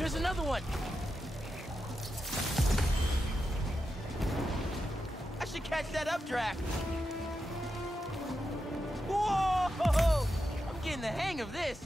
There's another one. I should catch that updraft. Whoa! I'm getting the hang of this.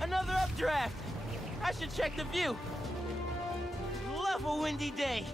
Another updraft. I should check the view. Love a windy day.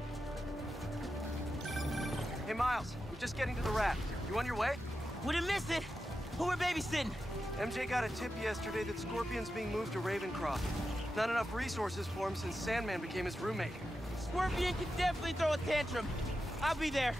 Hey, Miles, we're just getting to the raft. You on your way? Wouldn't miss it. Who we're babysitting? MJ got a tip yesterday that Scorpion's being moved to Ravencroft. Not enough resources for him since Sandman became his roommate. Scorpion can definitely throw a tantrum. I'll be there.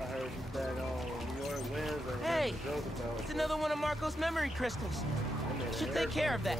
I heard he's back on when New York wins. I Hey, a joke about It's another one of Marko's memory crystals. I made a should take care of that.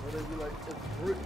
Transplant. They should. Uh, what they be like? It's British.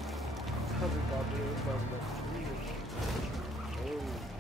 I just thought they were talking about Swedish. Oh.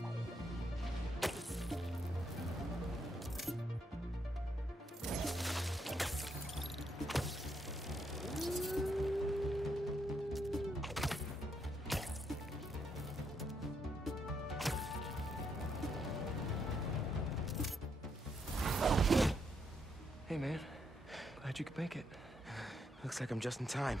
Looks like I'm just in time.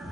Oh,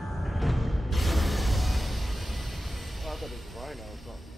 I thought it was Rhino or something.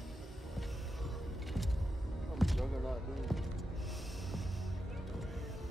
I'm juggernaut, dude.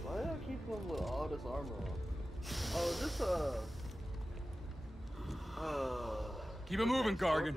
Why do I keep him with all this armor on? Oh, is this uh uh Keep it moving, Gargan.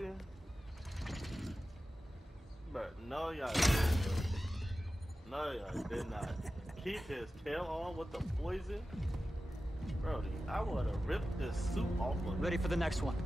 But no, y'all didn't. No, y'all did not. Keep his tail on with the poison. Brody, I would have ripped this suit off of Ready for the next one.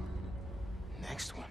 Next one.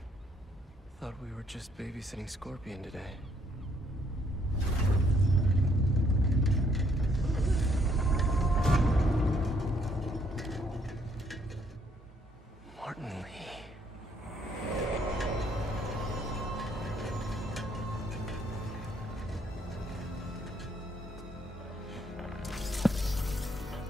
Thought we were just babysitting Scorpion today.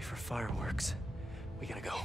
For fireworks. We gotta go.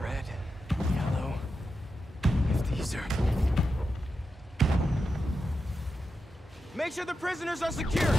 Red, yellow. If these are. Make sure the prisoners are secure.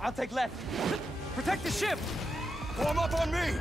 I'll take left. Protect the ship. Form up on me!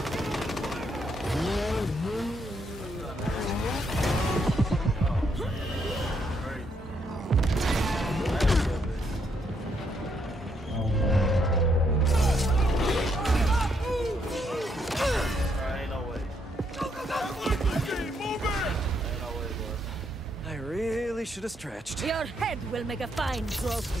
Should have stretched. Your head will make a fine trophy.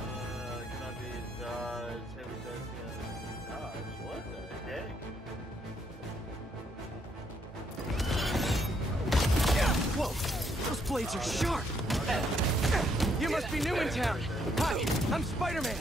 Uh, copy, dodge, heavy dodge, yeah. Dodge, what the heck? Whoa! Those blades are sharp! You must be new in town. Hi, I'm Spider-Man.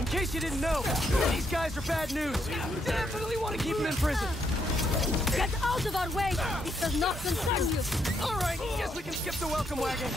In case you didn't know, these guys are bad news. Definitely want to keep them in prison. Get out of our way! It does not concern you! All right, guess we can skip the welcome wagon.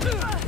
Them back!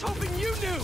Was hoping you knew!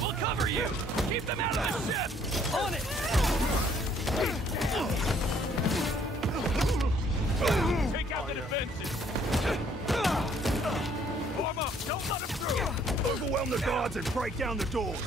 We'll cover you! Keep them out of the ship! On it! Take out the defenses. Form up. Don't let them through. Overwhelm the guards and break down the doors.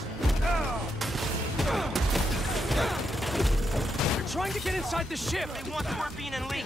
They're trying to get inside the ship! They want Scorpion and Li.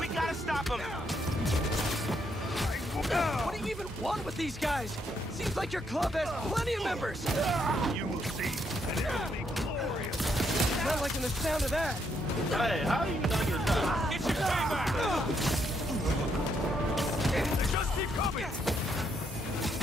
We gotta stop them. What do you even want with these guys? Seems like your club has plenty of members! You will see, and it will be glorious. Not liking the sound of that! Hey, how do you not get shot? Get your payback. They just keep coming.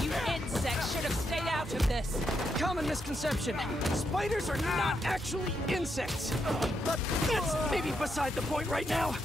You insects should have stayed out of this! Common misconception. Spiders are not actually insects. But that's maybe beside the point right now.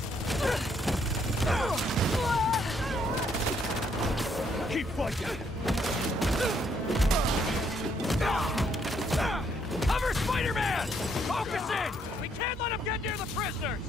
Cover Spider-Man! Focus in! We can't let him get near the prisoners!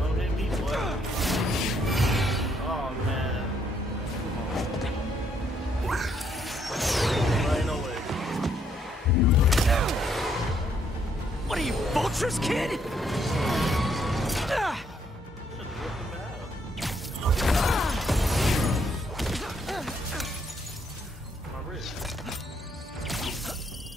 Don't hit me, boy. Oh, man. Right away. What are you, vultures, kid?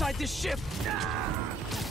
Inside this ship.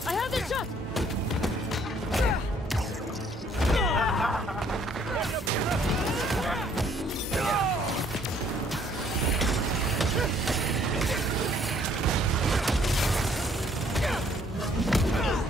I have the shot!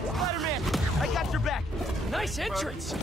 Spider-Man, I got your back. Nice entrance.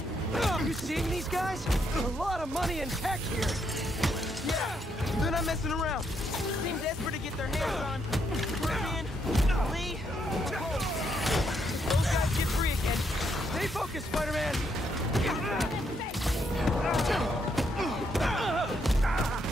You seeing these guys? A lot of money and tech here. Yeah, they're not messing around. Seem desperate to get their hands on Li, Hulk. Those guys get free again. Stay focused, Spider-Man.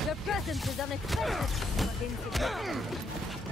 Your presence is unexpected.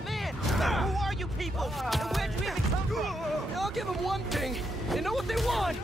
Man, who are you people? And where'd you even come from? I'll give them one thing. They know what they want.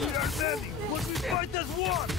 We are many. Must we fight as one?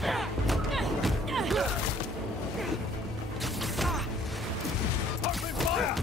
Open fire.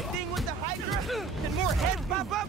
That thing with the Hydra? And more heads pop up?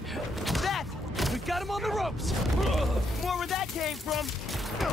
That! We got him on the ropes. More where that came from.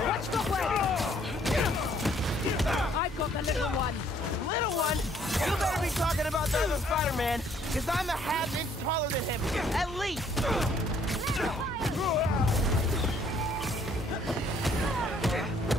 Watch the way! I've got the little one. Little one, you better be talking about the other Spider-Man, because I'm a half inch taller than him. At least.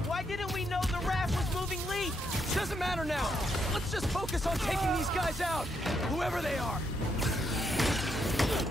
Why didn't we know the raft was moving Li? Doesn't matter now. Let's just focus on taking these guys out, whoever they are.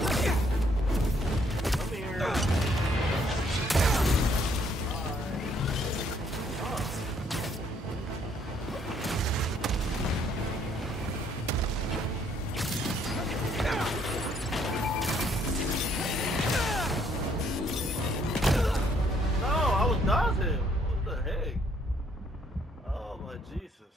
Come here.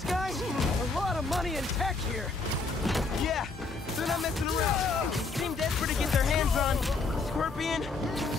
These guys? A lot of money and tech here. Yeah, they're not messing around. Seem desperate to get their hands on Scorpion,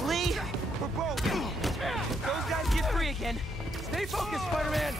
Li, or both. Those guys get free again. Stay focused, Spider-Man.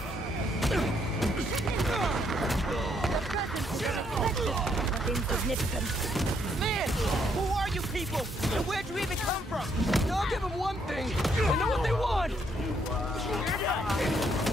Your presence is unexpected, but insignificant. Man, who are you people? And where'd you even come from? I'll give them one thing. They know what they want.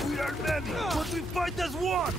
We are many, but we fight as one!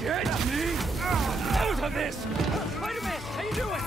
Get me out of this! Spider-Man, how you doing?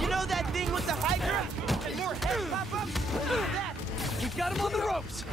You know that thing with the? And more heads pop up? That! We've got him on the ropes!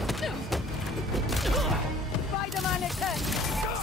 Spider-Man is hurt. Get him.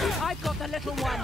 I've got the little one.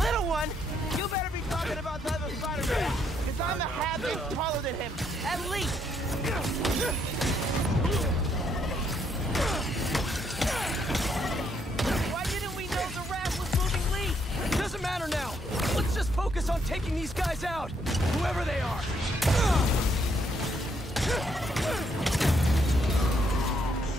Little one? You better be talking about the other Spider-Man. Because I'm a half inch taller than him. At least. Why didn't we know the raft was moving Li? Doesn't matter now. Let's just focus on taking these guys out, whoever they are.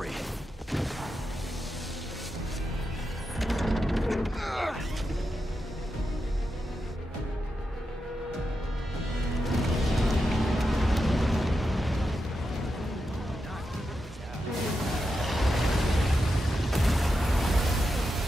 Free.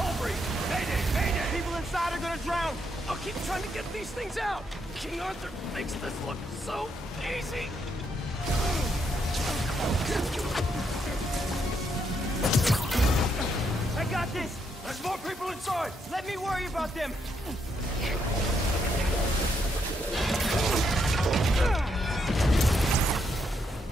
Aubrey! Mayday! Mayday! People inside are gonna drown! I'll keep trying to get these things out! King Arthur makes this look so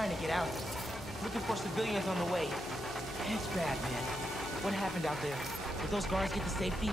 Trying to get out. Looking for civilians on the way. It's bad, man. What happened out there? Did those guards get to safety?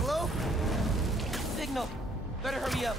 Hello? Signal. Better hurry up.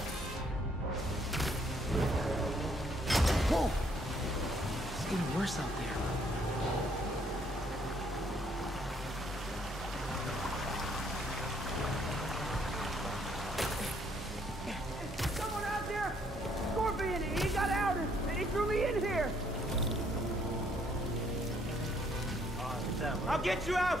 I'll get you out!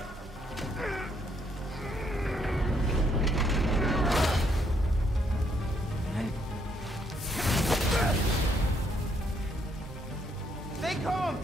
Stay calm!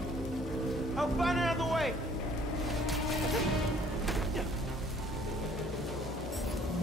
I'll find another way!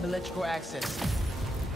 Electrical access.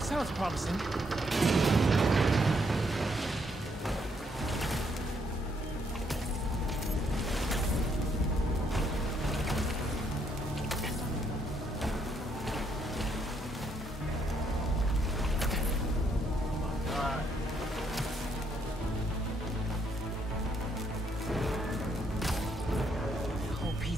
Sounds promising.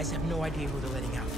Guys have no idea who they're letting out.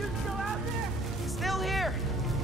You're still out there? Still here!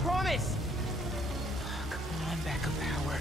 Promise! Come on, backup power.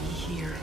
Be here.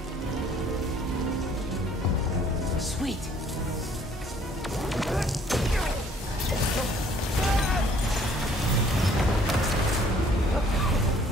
Sweet!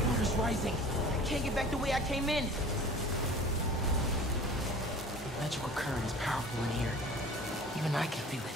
Water's rising. I can't get back the way I came in. The electrical current is powerful in here. Even I can feel it.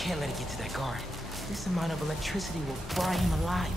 I can't let it get to that guard. This amount of electricity will fry him alive.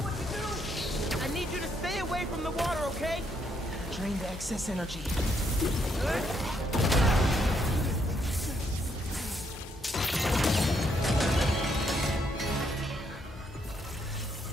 What you do? I need you to stay away from the water, okay? Drain the excess energy.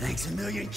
Thanks a million,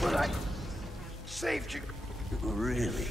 But I saved you. Really?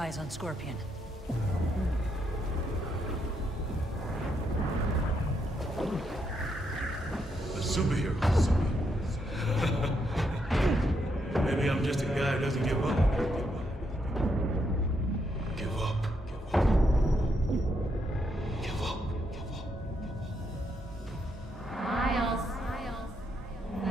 supplies on Scorpion.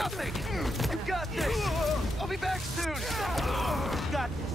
nothing! You got this! I'll be back soon! Got this!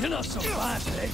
You're not so fast, eh?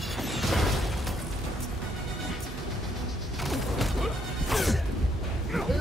Oh,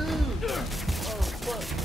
fuck.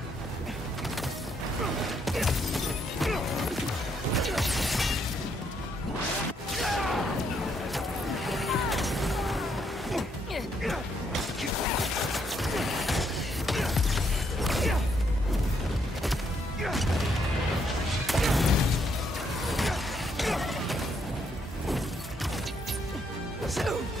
Bro,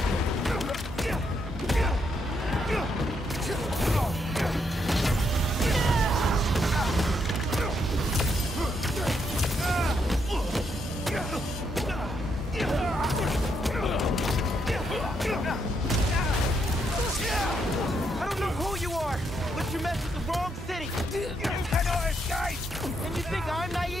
wrong city! You cannot escape! And you think I'm naive?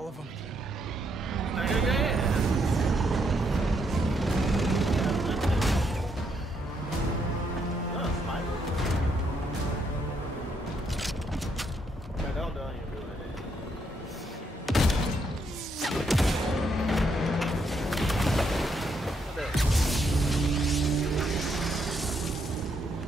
It. What the-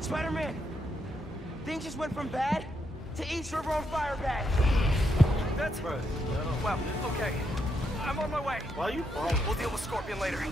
Spider-Man! Things just went from bad to East River on fire bad. That's... Bro, I don't- Well, okay. I'm on my way. Why are you falling? We'll deal with Scorpion later. Bro,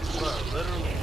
literally falling.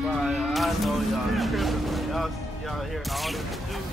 Bro, I know y'all tripping. Y'all, y'all hearing all this dude.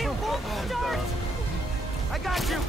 It won't start! I got you!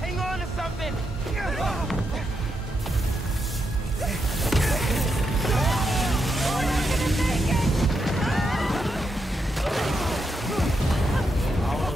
Hang on to something! I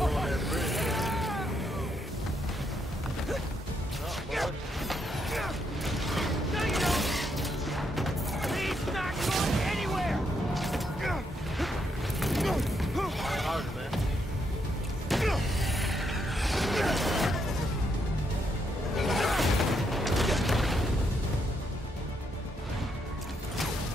was on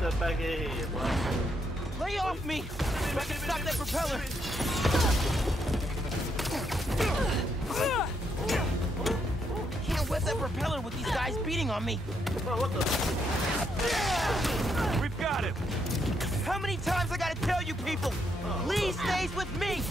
Crackhead, boy. Lay off me! I can stop that propeller! Can't whip that propeller with these guys beating on me. Bro, what the? We've got him. How many times I gotta tell you people? Li stays with me!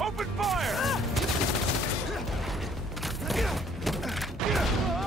Open fire!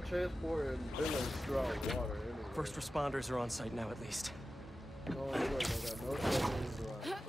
heck they doing transporting villains throughout water anyway? First responders are on site now, at least. Oh, look, they got no submarines around.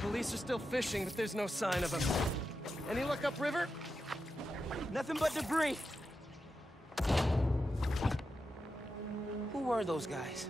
Police are still fishing, but there's no sign of them. Any luck upriver? Nothing but debris. Who were those guys?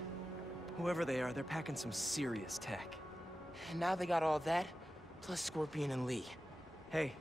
Whoever they are, they're packing some serious tech. And now they got all that, plus Scorpion and Li. Hey,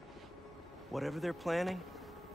whatever they're planning,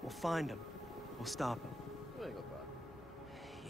we'll find him. We'll stop them. You ain't gonna find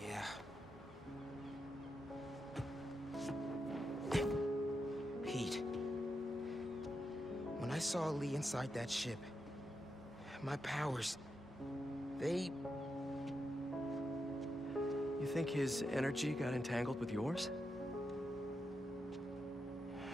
Yeah. Pete. When I saw Li inside that ship, my powers, they... You think his energy got entangled with yours?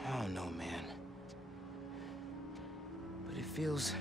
I don't know, man. But it feels...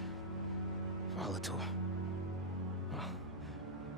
volatile.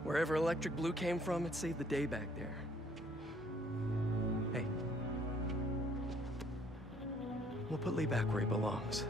Wherever Electric Blue came from, it saved the day back there. Hey. We'll put Li back where he belongs.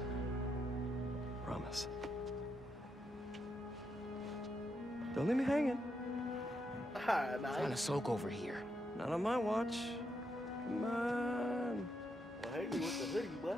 Promise. Don't leave me hanging. Ah, nah, Trying to soak over here. Not on my watch. Come on. I hate you with the hoodie, boy.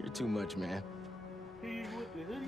You're too much, man. Hate with the hoodie.